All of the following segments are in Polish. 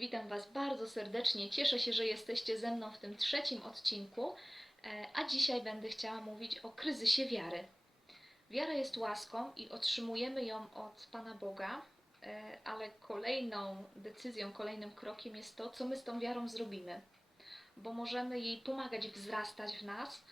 Witam Was bardzo serdecznie. Cieszę się, że jesteście ze mną w tym trzecim odcinku, e, a dzisiaj będę chciała mówić o kryzysie wiary. Wiara jest łaską i otrzymujemy ją od Pana Boga, e, ale kolejną decyzją, kolejnym krokiem jest to, co my z tą wiarą zrobimy, bo możemy jej pomagać wzrastać w nas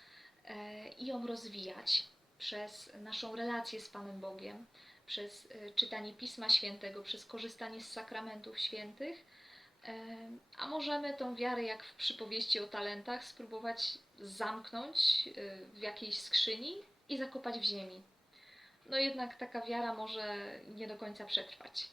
e, i ją rozwijać przez naszą relację z Panem Bogiem, przez czytanie Pisma Świętego, przez korzystanie z sakramentów świętych. A możemy tą wiarę, jak w przypowieści o talentach, spróbować zamknąć e, w jakiejś skrzyni i zakopać w ziemi. No jednak taka wiara może nie do końca przetrwać.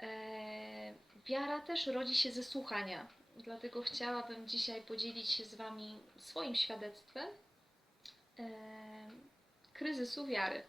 E, Wiara też rodzi się ze słuchania, dlatego chciałabym dzisiaj podzielić się z Wami swoim świadectwem e, kryzysu wiary.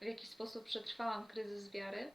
W jaki sposób przetrwałam kryzys wiary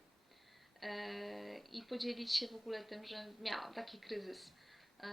i podzielić się w ogóle tym, że miałam taki kryzys. E,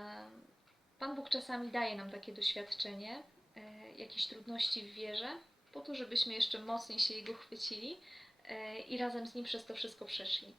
Pan Bóg czasami daje nam takie doświadczenie, e, jakieś trudności w wierze, po to, żebyśmy jeszcze mocniej się Jego chwycili e, i razem z Nim przez to wszystko przeszli.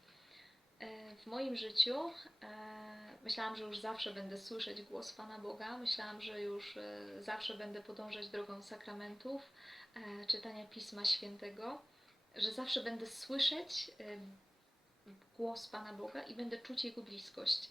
E, W moim życiu e, myślałam, że już zawsze będę słyszeć głos Pana Boga, myślałam, że już e, zawsze będę podążać drogą sakramentów, e, czytania Pisma Świętego, że zawsze będę słyszeć e, głos Pana Boga i będę czuć Jego bliskość.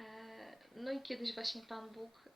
E, No i kiedyś właśnie Pan Bóg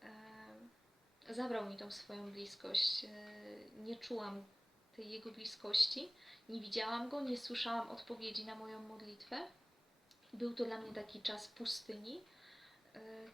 e, zabrał mi tą swoją bliskość. E, Nie czułam tej Jego bliskości, nie widziałam Go, nie słyszałam odpowiedzi na moją modlitwę. Był to dla mnie taki czas pustyni,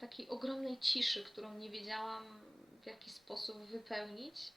takiej ogromnej ciszy, którą nie wiedziałam w jaki sposób wypełnić.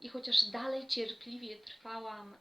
I chociaż dalej cierpliwie trwałam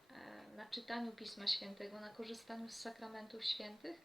na czytaniu Pisma Świętego, na korzystaniu z sakramentów świętych,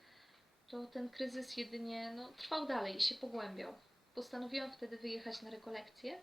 to ten kryzys jedynie no, trwał dalej i się pogłębiał. Postanowiłam wtedy wyjechać na rekolekcję.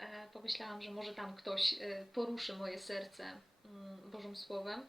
E, Pomyślałam, że może tam ktoś e, poruszy moje serce mm, Bożym Słowem,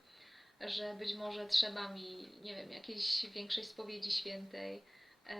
że być może trzeba mi, nie wiem, jakiejś większej spowiedzi świętej, e,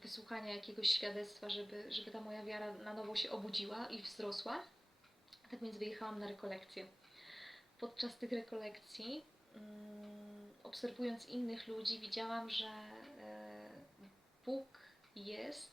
wysłuchania jakiegoś świadectwa, żeby, żeby ta moja wiara na nowo się obudziła i wzrosła. Tak więc wyjechałam na rekolekcję. Podczas tych rekolekcji, mm, obserwując innych ludzi, widziałam, że e, Bóg jest,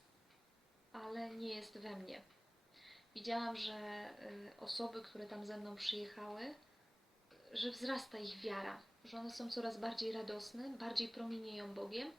ale nie jest we mnie. Widziałam, że e, osoby, które tam ze mną przyjechały, że wzrasta ich wiara, że one są coraz bardziej radosne, bardziej promienieją Bogiem,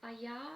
a ja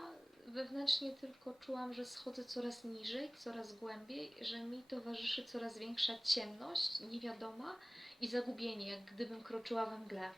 wewnętrznie tylko czułam, że schodzę coraz niżej, coraz głębiej, że mi towarzyszy coraz większa ciemność, niewiadoma i zagubienie, jak gdybym kroczyła we mgle.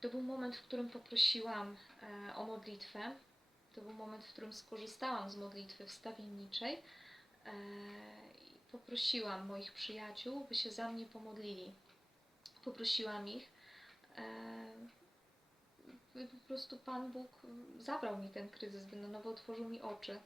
To był moment, w którym poprosiłam e, o modlitwę. To był moment, w którym skorzystałam z modlitwy wstawienniczej e, i poprosiłam moich przyjaciół, by się za mnie pomodlili. Poprosiłam ich, e, po prostu Pan Bóg zabrał mi ten kryzys, by na nowo otworzył mi oczy.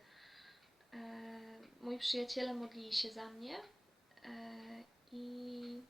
E, moi przyjaciele modlili się za mnie e, i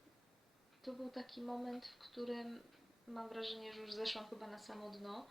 to był taki moment, w którym mam wrażenie, że już zeszłam chyba na samo dno,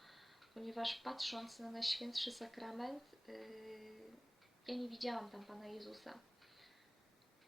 ponieważ patrząc na Najświętszy Sakrament, yy, ja nie widziałam tam Pana Jezusa.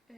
Yy,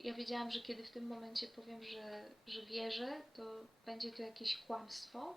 Ja wiedziałam, że kiedy w tym momencie powiem, że, że wierzę, to będzie to jakieś kłamstwo,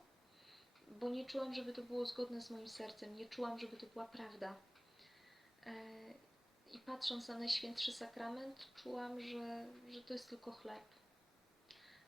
bo nie czułam, żeby to było zgodne z moim sercem, nie czułam, żeby to była prawda. Yy, I patrząc na Najświętszy Sakrament, czułam, że, że to jest tylko chleb.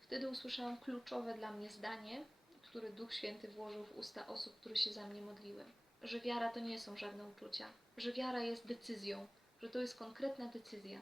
Wtedy usłyszałam kluczowe dla mnie zdanie, które Duch Święty włożył w usta osób, które się za mnie modliły. Że wiara to nie są żadne uczucia, że wiara jest decyzją, że to jest konkretna decyzja.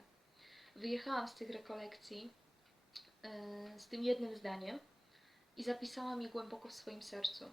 Wyjechałam z tych rekolekcji yy, z tym jednym zdaniem i zapisałam je głęboko w swoim sercu.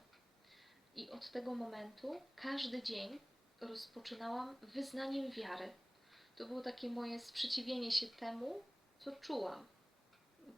I od tego momentu każdy dzień rozpoczynałam wyznaniem wiary. To było takie moje sprzeciwienie się temu, co czułam,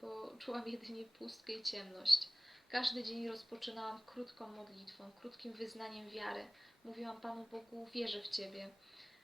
bo czułam jedynie pustkę i ciemność. Każdy dzień rozpoczynałam krótką modlitwą, krótkim wyznaniem wiary. Mówiłam Panu Bogu: Wierzę w Ciebie.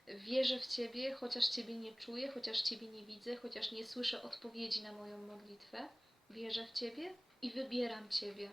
Wierzę w Ciebie, chociaż Ciebie nie czuję, chociaż Ciebie nie widzę, chociaż nie słyszę odpowiedzi na moją modlitwę. Wierzę w Ciebie i wybieram Ciebie.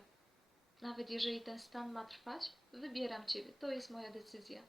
Nawet jeżeli ten stan ma trwać, wybieram Ciebie. To jest moja decyzja.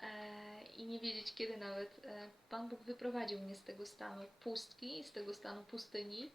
E, I nie wiedzieć, kiedy nawet e, Pan Bóg wyprowadził mnie z tego stanu pustki, z tego stanu pustyni.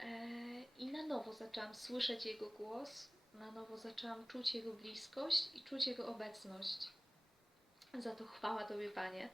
E, I na nowo zaczęłam słyszeć Jego głos, na nowo zaczęłam czuć Jego bliskość i czuć Jego obecność. Za to chwała Tobie, Panie.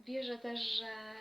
Wierzę też, że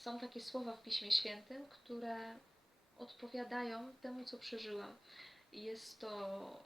są takie słowa w Piśmie Świętym, które odpowiadają temu, co przeżyłam. Jest to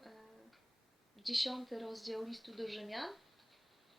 e, dziesiąty rozdział listu do Rzymian,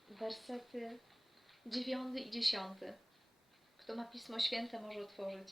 wersety dziewiąty i dziesiąty. Kto ma Pismo Święte, może otworzyć.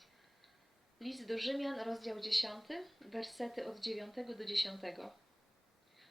List do Rzymian, rozdział 10, wersety od 9 do 10.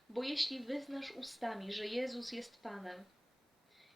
Bo jeśli wyznasz ustami, że Jezus jest Panem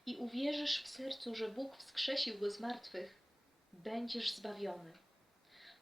i uwierzysz w sercu, że Bóg wskrzesił go z martwych, będziesz zbawiony.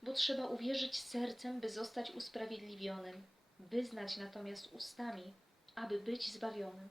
Bo trzeba uwierzyć sercem, by zostać usprawiedliwionym, wyznać natomiast ustami, aby być zbawionym.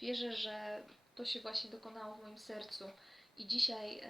Wierzę, że to się właśnie dokonało w moim sercu. I dzisiaj,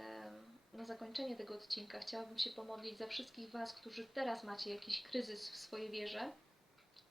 na zakończenie tego odcinka, chciałabym się pomodlić za wszystkich Was, którzy teraz macie jakiś kryzys w swojej wierze,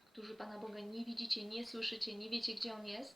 którzy Pana Boga nie widzicie, nie słyszycie, nie wiecie, gdzie On jest.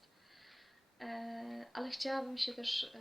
E, Ale chciałabym się też e,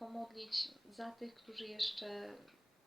pomodlić za tych, którzy jeszcze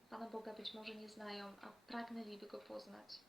Pana Boga być może nie znają, a pragnęliby Go poznać.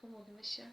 Pomódlmy się.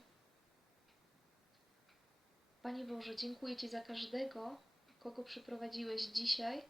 Panie Boże, dziękuję Ci za każdego, kogo przyprowadziłeś dzisiaj,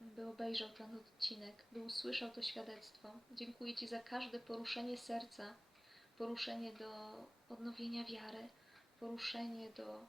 by obejrzał ten odcinek, by usłyszał to świadectwo. Dziękuję Ci za każde poruszenie serca, poruszenie do odnowienia wiary, poruszenie do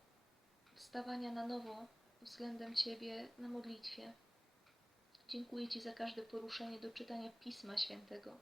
wstawania na nowo względem Ciebie na modlitwie. Dziękuję Ci za każde poruszenie do czytania Pisma Świętego.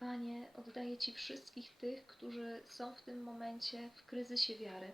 Panie, oddaję Ci wszystkich tych, którzy są w tym momencie w kryzysie wiary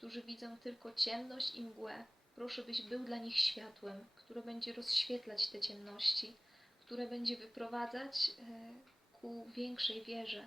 którzy widzą tylko ciemność i mgłę. Proszę, byś był dla nich światłem, które będzie rozświetlać te ciemności, które będzie wyprowadzać e, ku większej wierze.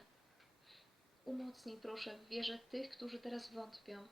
Umocnij, proszę, w wierze tych, którzy teraz wątpią.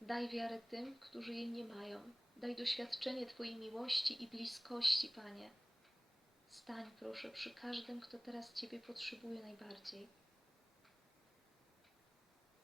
Daj wiarę tym, którzy jej nie mają. Daj doświadczenie Twojej miłości i bliskości, Panie. Stań, proszę, przy każdym, kto teraz Ciebie potrzebuje najbardziej.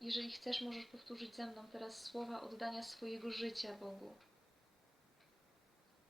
Jeżeli chcesz, możesz powtórzyć ze mną teraz słowa oddania swojego życia Bogu.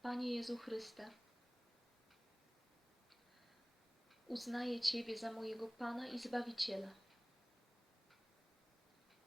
Panie Jezu Chryste, uznaję Ciebie za mojego Pana i Zbawiciela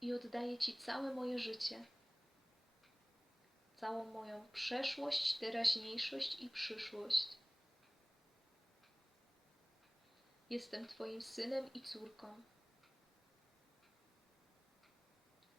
i oddaję Ci całe moje życie, całą moją przeszłość, teraźniejszość i przyszłość. Jestem Twoim synem i córką.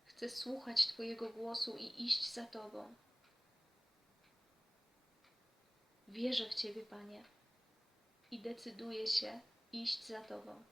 Chcę słuchać Twojego głosu i iść za Tobą. Wierzę w Ciebie, Panie, i decyduję się iść za Tobą.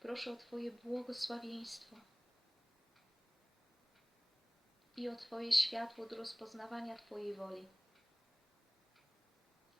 Proszę o Twoje błogosławieństwo i o Twoje światło do rozpoznawania Twojej woli.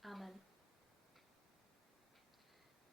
Amen.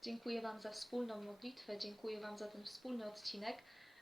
Dziękuję Wam za wspólną modlitwę, dziękuję Wam za ten wspólny odcinek.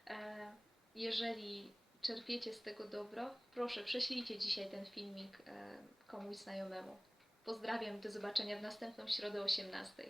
E, Jeżeli czerpiecie z tego dobro, proszę prześlijcie dzisiaj ten filmik e, komuś znajomemu. Pozdrawiam, do zobaczenia w następną środę o 18.